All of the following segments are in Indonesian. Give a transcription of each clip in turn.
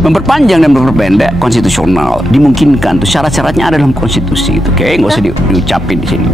memperpanjang dan memperpendek konstitusional dimungkinkan tuh syarat-syaratnya ada dalam konstitusi itu oke nggak usah di, diucapin di sini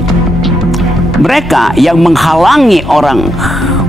mereka yang menghalangi orang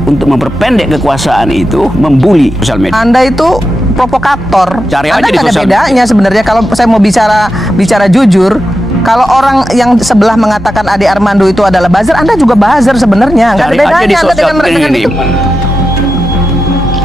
untuk memperpendek kekuasaan itu membuli sosial media Anda itu provokator. Cari Anda aja di ada bedanya sebenarnya kalau saya mau bicara bicara jujur. Kalau orang yang sebelah mengatakan Ade Armando itu adalah buzzer, Anda juga buzzer sebenarnya. Nggak ada bedanya di Anda sosial dengan media dengan ini.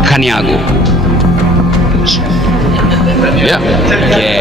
Kaniago ya. Oke.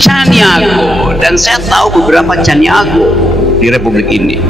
Caniago dan saya tahu beberapa Caniago di Republik ini.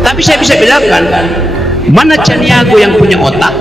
Tapi saya bisa bedakan mana Caniago yang punya otak?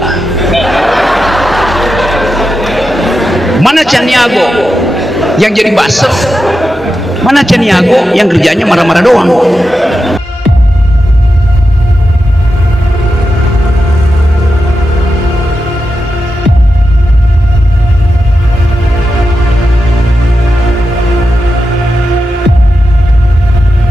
Mana Caniago yang jadi buzzer mana Caniago yang kerjanya marah-marah doang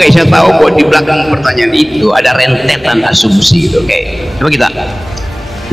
Oke, saya tahu bahwa di belakang pertanyaan itu ada rentetan asumsi. Oke, coba kita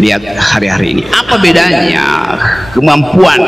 lihat hari-hari ini. Apa bedanya kemampuan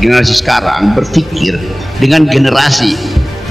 generasi sekarang berpikir dengan generasi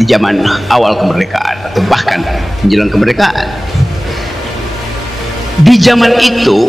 di zaman awal kemerdekaan atau bahkan menjelang kemerdekaan? Di zaman itu,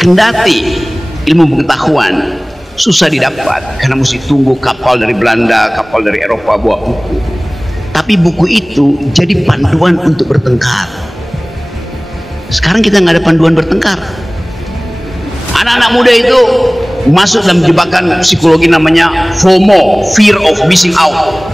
kendati ilmu pengetahuan susah didapat karena mesti tunggu kapal dari Belanda, kapal dari Eropa bawa buku tapi buku itu jadi panduan untuk bertengkar. Sekarang kita nggak ada panduan bertengkar. Anak-anak muda itu masuk dalam jebakan psikologi namanya FOMO fear of missing out.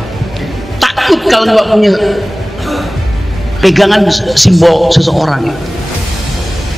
Takut kalau nggak punya pegangan simbol seseorang.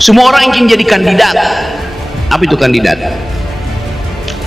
Semua orang ingin jadi kandidat. Apa itu kandidat?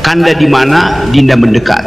Kanda di mana dinda mendekat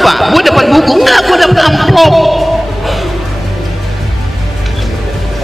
apa? buat dapat buku? enggak, buat dapat amplop.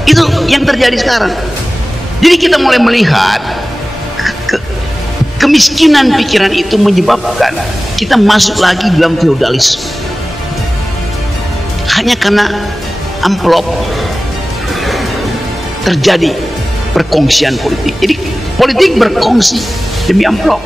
Itu yang terjadi sekarang. Jadi kita mulai melihat ke, kemiskinan pikiran itu menyebabkan kita masuk lagi dalam feudalisme hanya karena amplop terjadi perkongsian politik. Jadi politik berkongsi demi amplop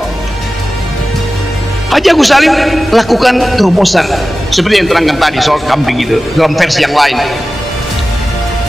Haji Agus Salim lakukan terobosan. Seperti yang terangkan tadi soal kambing itu dalam versi yang lain.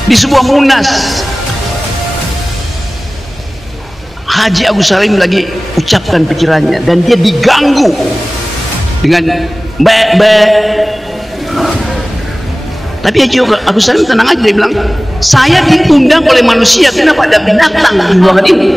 Di sebuah munas Haji Agus Salim lagi ucapkan pikirannya dan dia diganggu dengan mbak mbak tapi Haji Agus Salim tenang aja dia bilang saya ditundang oleh manusia kenapa ada binatang di ruangan ini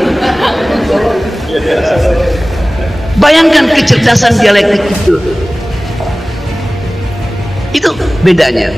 Bayangkan kecerdasan dialektik itu. Itu bedanya.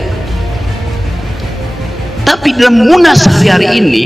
Tapi dalam munas hari-hari ini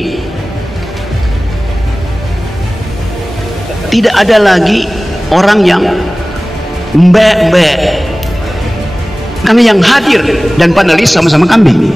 tidak ada lagi orang yang mbek-mbek. Karena yang hadir dan panelis sama-sama kambing.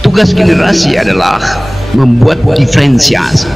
Tugas generasi adalah membuat diferensiasi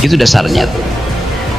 itu dasarnya.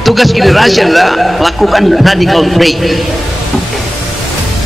Tugas generasi adalah lakukan radical break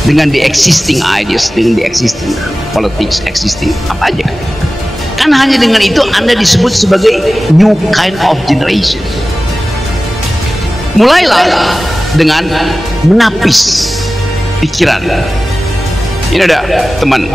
dengan the existing ideas dengan the existing politics existing apa aja. Kan hanya dengan itu anda disebut sebagai new kind of generation. Mulailah dengan menapis pikiran. Ini ada teman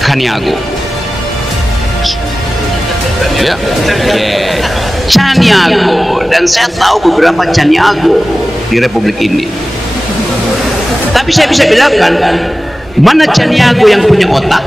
Kaniago ya. Yeah. Caniago dan saya tahu beberapa Caniago di Republik ini. Tapi saya bisa bedakan mana Caniago yang punya otak?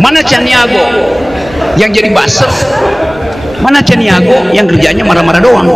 Mana Caniago yang jadi buzzer mana Caniago yang kerjanya marah-marah doang?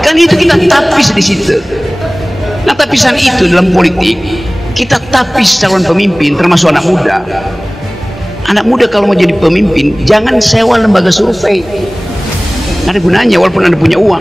Kan itu kita tapis di situ. Nah tapisan itu dalam politik kita tapis calon pemimpin termasuk anak muda. Anak muda kalau mau jadi pemimpin jangan sewa lembaga survei. Ada gunanya walaupun anda punya uang.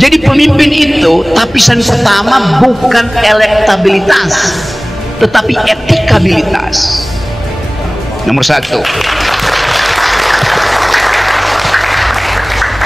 Jadi pemimpin itu tapisan pertama bukan elektabilitas tetapi etikabilitas. Nomor satu.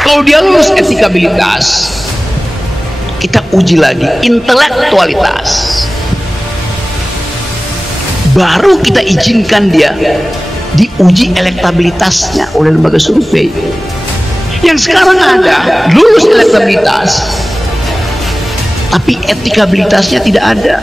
Kalau dia lulus etikabilitas kita uji lagi intelektualitas baru kita izinkan dia diuji elektabilitasnya oleh lembaga survei. Yang sekarang ada lulus elektabilitas tapi etikabilitasnya tidak ada.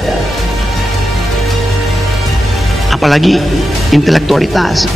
Apalagi intelektualitas.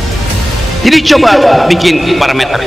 Jadi coba bikin parameter.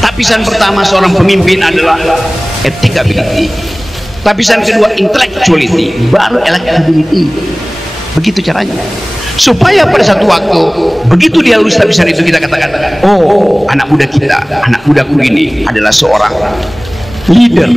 Tapisan pertama seorang pemimpin adalah etikability tapisan kedua intellectuality baru electability begitu caranya. Supaya pada satu waktu begitu dia lulus tapisan itu kita katakan oh anak muda kita anak mudaku ini adalah seorang leader.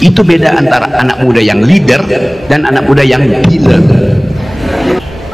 Itu beda antara anak muda yang leader dan anak muda yang dealer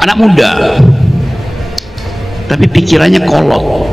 anak muda tapi pikirannya kolot.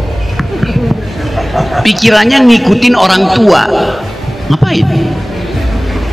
Pikirannya ngikutin orang tua. Ngapain?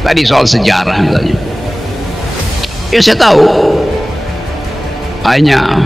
Tadi soal sejarah misalnya. Ya saya tahu hanya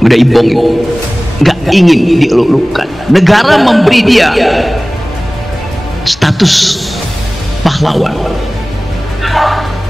udah ibong. Itu nggak ingin dielulukan negara memberi dia status pahlawan.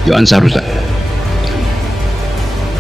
Johan Sarusa.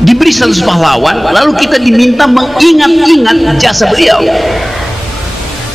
Diberi status pahlawan lalu kita diminta mengingat-ingat jasa beliau.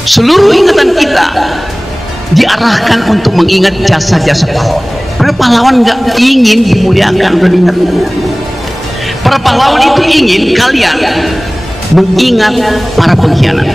Seluruh ingatan kita diarahkan untuk mengingat jasa-jasa pahlawan. Para pahlawan nggak ingin dimuliakan atau diingat para pahlawan itu ingin kalian mengingat para pengkhianat.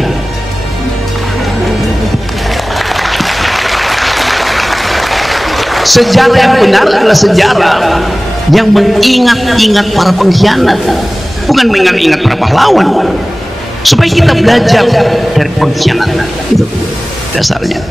Sejarah yang benar adalah sejarah yang mengingat-ingat para pengkhianat bukan mengingat-ingat para pahlawan. Supaya kita belajar dari pengkhianatan itu dasarnya.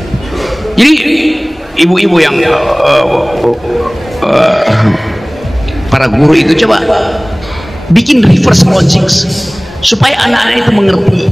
Jadi ibu-ibu yang uh, uh, uh, para guru itu coba bikin reverse logic supaya anak-anak itu mengerti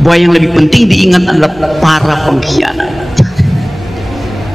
bahwa yang lebih penting diingat adalah para pengkhianat.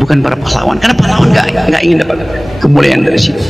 Bukan para pahlawan. Karena pahlawan nggak ingin dapat kemuliaan dari situ.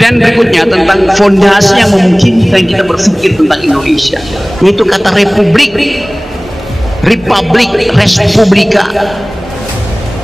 Dan berikutnya tentang fondasi yang memungkinkan kita berpikir tentang Indonesia. Yaitu kata republik republik respublika.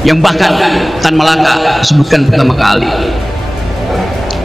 Yang bahkan Tan Malaka sebutkan pertama kali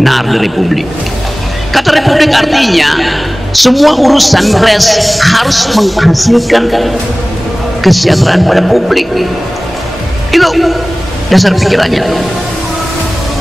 nar republik. Kata republik artinya semua urusan res harus menghasilkan kesejahteraan pada publik. Itu dasar pikirannya.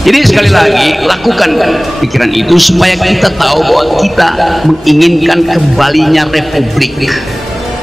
Jadi sekali lagi lakukan pikiran itu supaya kita tahu bahwa kita menginginkan kembalinya republik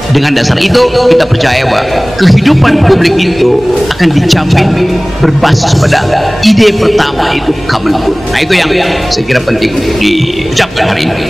dengan dasar itu kita percaya bahwa kehidupan publik itu akan dijamin berbasis pada ide pertama itu common good nah itu yang saya kira penting diucapkan hari ini